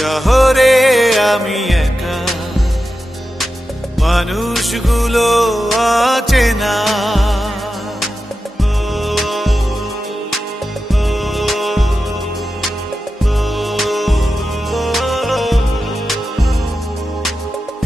শহরে আমি একা। মানুষগুলো আছে না।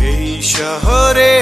এই শহরে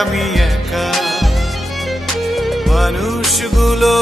আমি একা। মানুষগুলো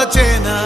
আছে না।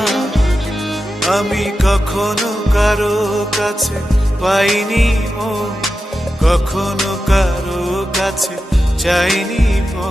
আমি কখনো কারও কাছে পাইনি ও কখনো কারও কাছে চাইনি ও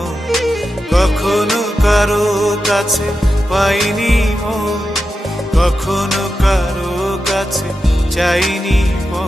কখনো কারও কাছে পাইনি ও কখনো কারও কাছে চাইনি ও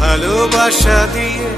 ভালোবাসা দিয়ে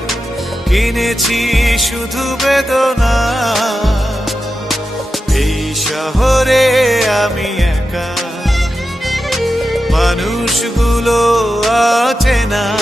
কিনেছি শুধু বেদনা। এই শহরে আমি একা। মানুষগুলো আছে না।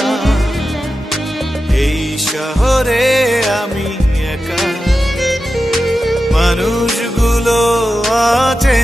এই শহরে আমি একা। মানুষগুলো আছে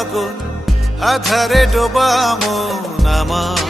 লগন আধারে ডোবা মন আমার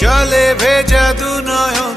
জলে ভেজা দু নয়ন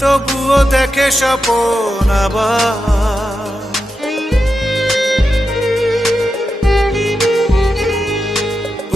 তবুও দেখে স্বপন আবার।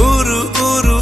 উরু উরু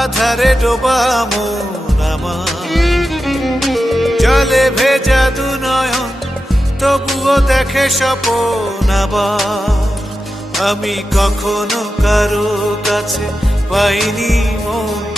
আধারে ডোবা মন আমার জলে ভেজা দু নয়ন তবুও দেখে স্বপন আবার। আমি কখনো কারও কাছে পাইনি মন।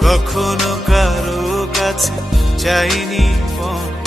কখনো কারও কাছে চাইনি মন।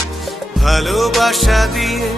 ভালোবাসা দিয়ে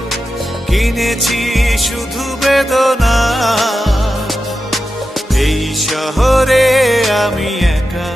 কিনেছি শুধু বেদনা। এই শহরে আমি একা।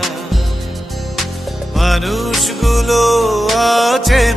মানুষগুলো আছে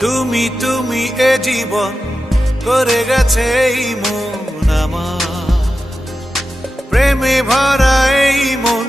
তুমি তুমি এ জীবন করে গেছে এই মন আমার। প্রেমে ভরা এই মন,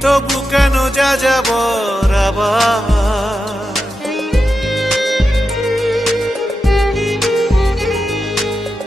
তবু কেন যা যাব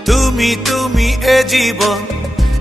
তুমি তুমি এ জীবন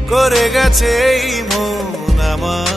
করে গেছে এই মন আমার।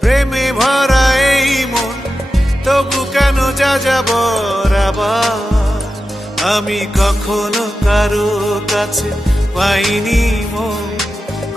প্রেমে ভরা যাব আমি কখনো কারও কাছে পাইনি মন।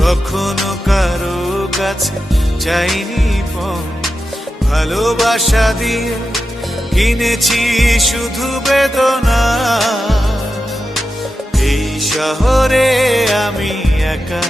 কখনো কারও কাছে চাইনি মন ভালোবাসা দিয়ে কিনেছি শুধু বেদনা। এই শহরে আমি একা।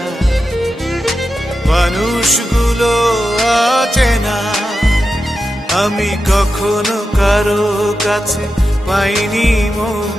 মানুষগুলো আছে না আমি কখনো কারও কাছে পাইনি মন,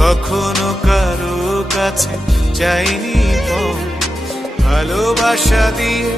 কখনো কারও কাছে চাইনি মন। ভালোবাসা দিয়ে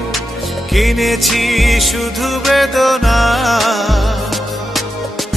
কিনেছি শুধু বেদনা।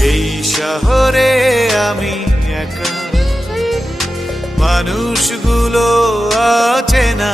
এই শহরে আমি একা। মানুষগুলো আছে না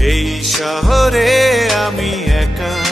এই শহরে আমি একা।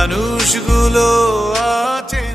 মানুষগুলো আছে।